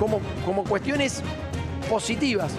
como, como cuestiones positivas.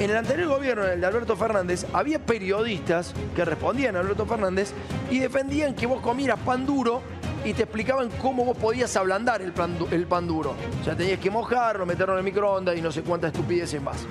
En el anterior gobierno, en de Alberto Fernández, había periodistas que respondían a Alberto Fernández y defendían que vos comieras pan duro y te explicaban cómo vos podías ablandar el pan, el pan duro. O sea, tenías que mojarlo, meterlo en el microondas y no sé cuántas estupideces más.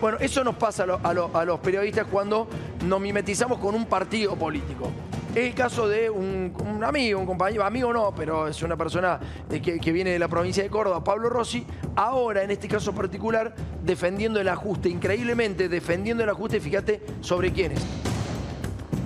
Bueno, eso nos pasa a los periodistas cuando nos mimetizamos con un partido político. Es el caso de un, amigo, un compañero, amigo no, pero es una persona eh, que, que viene de la provincia de Córdoba, Pablo Rossi, ahora en este caso particular defendiendo el ajuste, increíblemente defendiendo el ajuste, fíjate, sobre quiénes.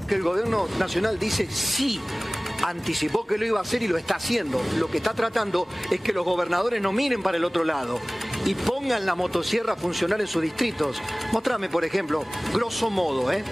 que el gobierno nacional dice sí, anticipó que lo iba a hacer y lo está haciendo. Lo que está tratando es que los gobernadores no miren para el otro lado y pongan la motosierra a funcionar en sus distritos. Mostrame, por ejemplo, grosso modo, ¿eh?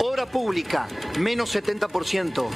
Obra pública, menos 70%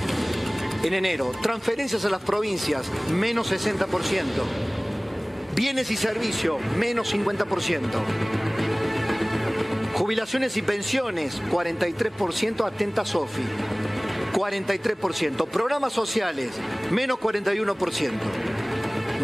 en enero. Transferencias a las provincias, menos 60%. Bienes y servicios, menos 50%. Jubilaciones y pensiones, 43%, atenta Sofi. 43%. Programas sociales, menos 41%.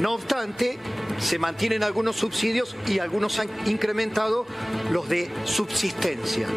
No obstante, se mantienen algunos subsidios y algunos han incrementado los de subsistencia.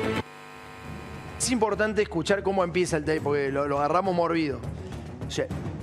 Es importante escuchar cómo empieza el tema, porque lo, agarramos morbido.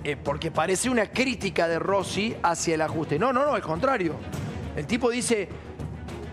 Eh, porque parece una crítica de Rossi hacia el ajuste. No, no, no, al contrario. El tipo dice,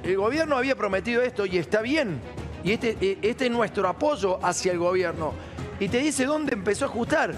el gobierno había prometido esto y está bien. Y este, eh, este es nuestro apoyo hacia el gobierno. Y te dice dónde empezó a ajustar.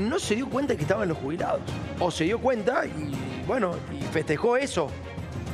No se dio cuenta que estaban los jubilados. O se dio cuenta y, bueno, y festejó eso.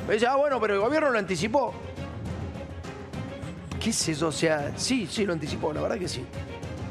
Dice, ah, bueno, pero el gobierno lo anticipó. ¿Qué es eso? O sea, sí, sí lo anticipó, la verdad que sí.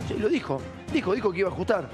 Sí, lo dijo. Dijo, dijo que iba a ajustar.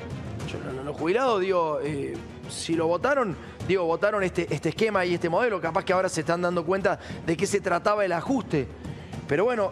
Yo, no- los jubilados, digo, eh, si lo votaron, digo, votaron este, este esquema y este modelo. Capaz que ahora se están dando cuenta de qué se trataba el ajuste. Pero bueno,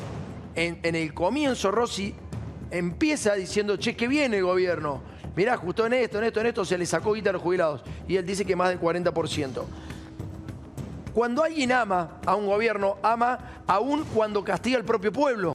en, en el comienzo Rossi empieza diciendo, che, que viene el gobierno. Mirá, ajustó en esto, en esto, en esto, se le sacó guita a los jubilados. Y él dice que más del 40%. Cuando alguien ama a un gobierno, ama aún cuando castiga al propio pueblo.